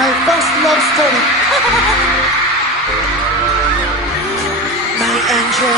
My first love story. my angel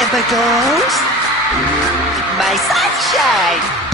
and my ghost, my sunshine.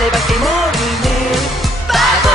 그대밖에 모르는 바보.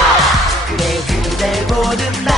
그래 그댈 보는 나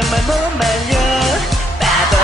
정말 못 말려. 바보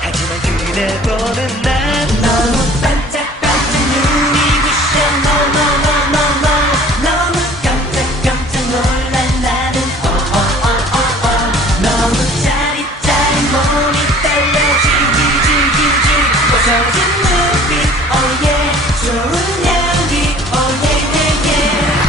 하지만 그대 보는 난 너무 반짝반짝 눈이 부셔. No no no no no 너무 깜짝깜짝 놀란 나는. Oh oh oh oh oh 너무 짜릿짜릿 몸이 떨려 질질질질질 벗어진 눈빛 Oh yeah 좋은 향기 Oh yeah yeah yeah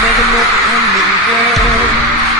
내가 못한 민걸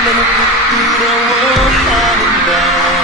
Let me put you the one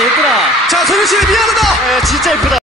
얘들아. 자, 소윤 씨, 미안하다. 예, 네, 진짜 예쁘다.